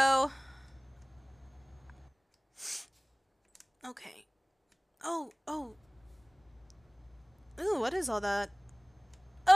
Oh. Okay. Oh, oh. Ooh, what is all that?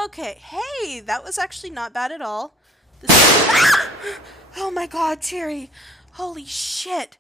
Okay, hey, that was actually not bad at all. This oh my god, Terry. Holy shit.